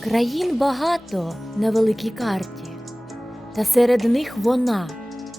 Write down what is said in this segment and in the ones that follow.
Країн багато на великій карті, та серед них вона,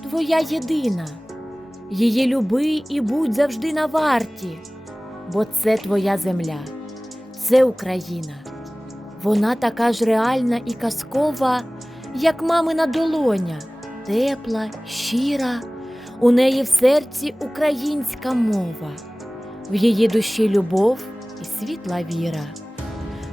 твоя єдина. Її люби і будь завжди на варті, бо це твоя земля, це Україна. Вона така ж реальна і казкова, як мамина долоня, тепла, щира, у неї в серці українська мова, в її душі любов і світла віра.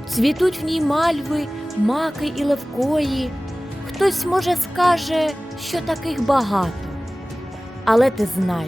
Цвітуть в ній мальви, маки і левкої. Хтось, може, скаже, що таких багато. Але ти знай,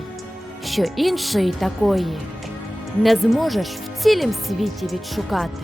що іншої такої не зможеш в цілім світі відшукати.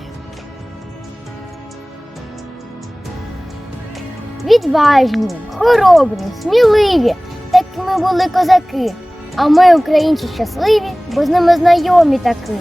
Відважні, хоробрі, сміливі, такими були козаки. А ми, українці, щасливі, бо з ними знайомі таки.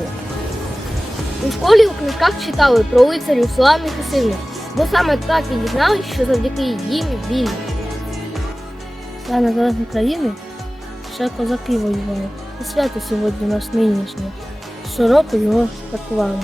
У школі у книжках читали про лицарів славних і сильних, бо саме так і дізналися, що завдяки їм вільні. За незалежну країну ще козаки воювали. І свято сьогодні наш нинішнє. Щороку його святкували.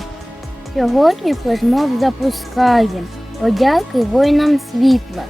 Сьогодні флешмоб запускає, подяки воїнам світла.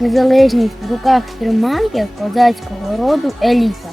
Незалежність в руках тримає козацького роду еліта.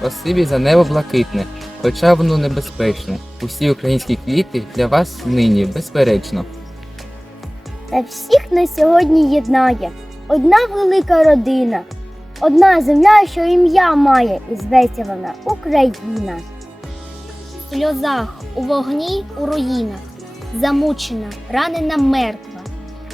Спасибі за небо блакитне, хоча воно небезпечне. Усі українські квіти для вас нині безперечно. Та всіх на сьогодні єднає одна велика родина, одна земля, що ім'я має, і зветься вона Україна. В сльозах, у вогні, у руїнах, замучена, ранена мертва.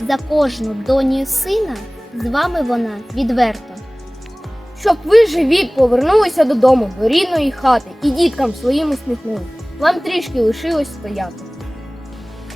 За кожну доню сина з вами вона відверто. Щоб ви живі повернулися додому до рідної хати і діткам своїм усміхнули. Вам трішки лишилось стояти.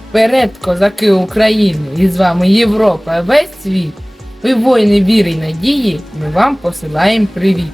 Вперед, козаки України, і з вами Європа, весь світ. Ви воїни віри й надії, ми вам посилаємо привіт.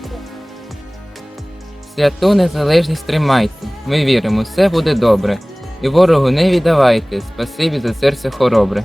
Свято незалежність тримайте, ми віримо, все буде добре. І ворогу не віддавайте, спасибі за серце хоробре.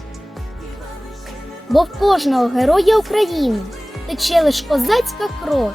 Бо в кожного героя України тече лиш козацька кров.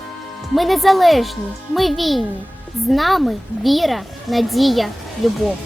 Ми незалежні, ми вільні, з нами віра, надія, любов.